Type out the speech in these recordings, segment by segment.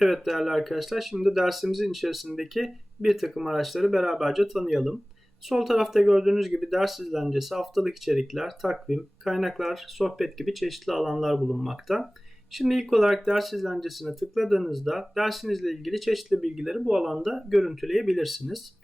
Evet değerli arkadaşlar şimdi dersimizin içerisindeki bir takım araçları beraberce tanıyalım. Sol tarafta gördüğünüz gibi ders izlencesi, haftalık içerikler, takvim, kaynaklar, sohbet gibi çeşitli alanlar bulunmakta. Şimdi ilk olarak ders izlencesine tıkladığınızda dersinizle ilgili çeşitli bilgileri bu alanda görüntüleyebilirsiniz.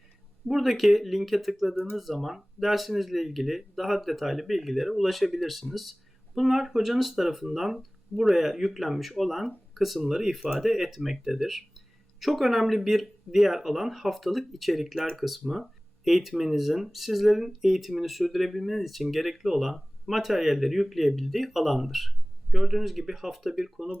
Buradaki linke tıkladığınız zaman dersinizle ilgili daha detaylı bilgilere ulaşabilirsiniz. Bunlar hocanız tarafından buraya yüklenmiş olan kısımları ifade etmektedir. Çok önemli bir diğer alan haftalık içerikler kısmı. Eğitmeninizin sizlerin eğitimini sürdürebilmeniz için gerekli olan materyalleri yükleyebildiği alandır. Gördüğünüz gibi hafta bir konu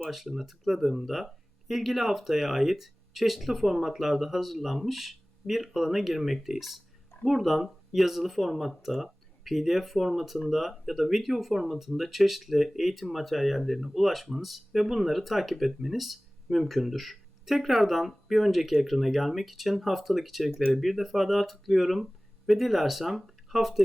başlığına tıkladığımda ilgili haftaya ait çeşitli formatlarda hazırlanmış bir alana girmekteyiz. Buradan yazılı formatta, PDF formatında ya da video formatında çeşitli eğitim materyallerine ulaşmanız ve bunları takip etmeniz mümkündür. Tekrardan bir önceki ekrana gelmek için haftalık içeriklere bir defa daha tıklıyorum ve dilersem hafta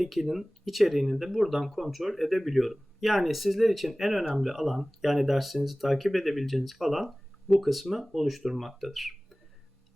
2'nin içeriğini de buradan kontrol edebiliyorum. Yani sizler için en önemli alan yani derslerinizi takip edebileceğiniz alan bu kısmı oluşturmaktadır.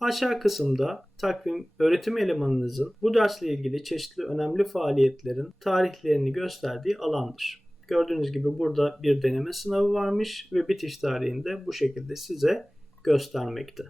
Aşağı kısımda takvim öğretim elemanınızın bu dersle ilgili çeşitli önemli faaliyetlerin tarihlerini gösterdiği alandır. Gördüğünüz gibi burada bir deneme sınavı varmış ve bitiş tarihinde bu şekilde size göstermekte.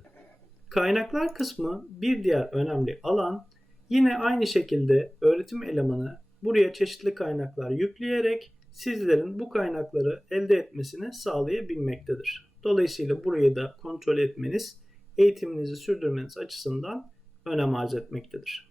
Kaynaklar kısmı bir diğer önemli alan. Yine aynı şekilde öğretim elemanı buraya çeşitli kaynaklar yükleyerek sizlerin bu kaynakları elde etmesini sağlayabilmektedir. Dolayısıyla burayı da kontrol etmeniz eğitiminizi sürdürmeniz açısından önem arz etmektedir.